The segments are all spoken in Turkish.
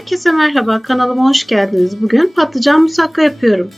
Herkese merhaba, kanalıma hoş geldiniz. Bugün patlıcan musakka yapıyorum.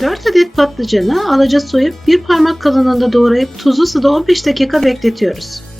Dört adet patlıcanı alaca soyup bir parmak kalınlığında doğrayıp tuzlu suda 15 dakika bekletiyoruz.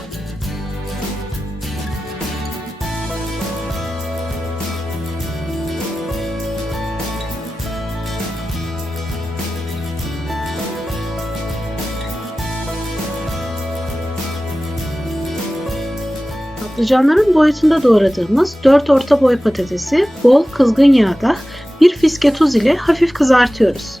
Patlıcanların boyutunda doğradığımız 4 orta boy patatesi bol kızgın yağda bir fiske tuz ile hafif kızartıyoruz.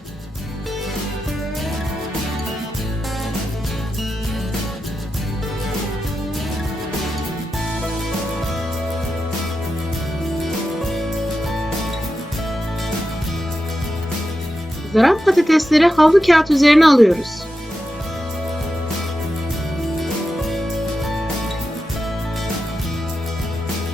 Kızaran patatesleri havlu kağıt üzerine alıyoruz.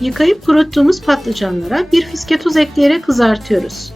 Yıkayıp kuruttuğumuz patlıcanlara bir fiske tuz ekleyerek kızartıyoruz.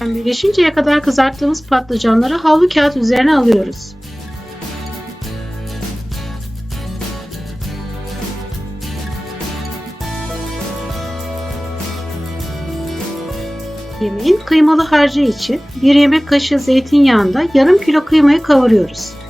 Birleşinceye kadar kızarttığımız patlıcanları havlu kağıt üzerine alıyoruz. Yemeğin kıymalı harcı için bir yemek kaşığı zeytinyağında yarım kilo kıymayı kavuruyoruz.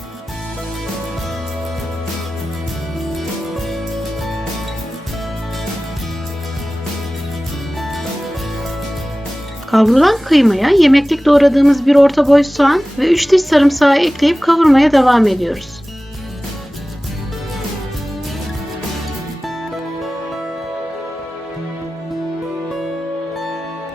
Kavrulan kıymaya yemeklik doğradığımız bir orta boy soğan ve 3 diş sarımsağı ekleyip kavurmaya devam ediyoruz.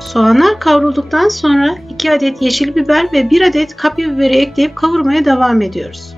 Soğanlar kavrulduktan sonra 2 adet yeşil biber ve 1 adet kapya biberi ekleyip kavurmaya devam ediyoruz.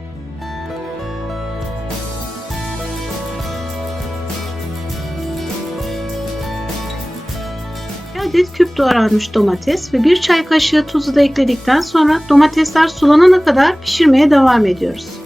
Adet küp doğranmış domates ve 1 çay kaşığı tuzu da ekledikten sonra domatesler sulanana kadar pişirmeye devam ediyoruz.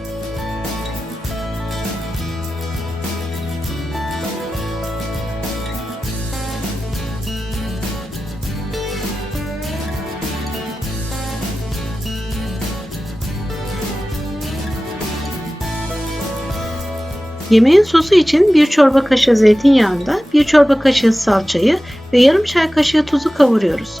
Yemeğin sosu için 1 çorba kaşığı zeytinyağında 1 çorba kaşığı salçayı ve yarım çay kaşığı tuzu kavuruyoruz.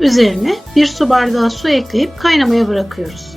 Üzerine 1 su bardağı su ekleyip kaynamaya bırakıyoruz.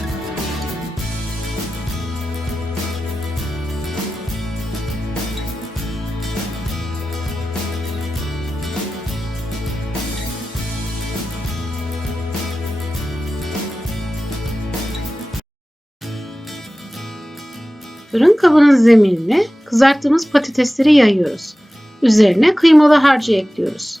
Fırın kabının zeminine kızarttığımız patatesleri yayıyoruz. Üzerine kıymalı harcı ekliyoruz.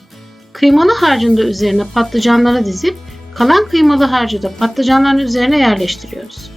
Kıymalı harcın da üzerine patlıcanları dizip kalan kıymalı harcı da patlıcanların üzerine yerleştiriyoruz.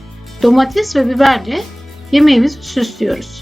Domates ve biberle yemeğimizi süslüyoruz.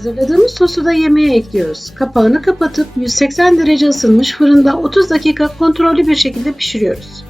Hazırladığımız sosu da yemeğe ekliyoruz. Kapağını kapatıp 180 derece ısınmış fırında 30 dakika kontrollü bir şekilde pişiriyoruz.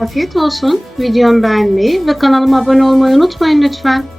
Afiyet olsun. Videomu beğenmeyi ve kanalıma abone olmayı unutmayın lütfen.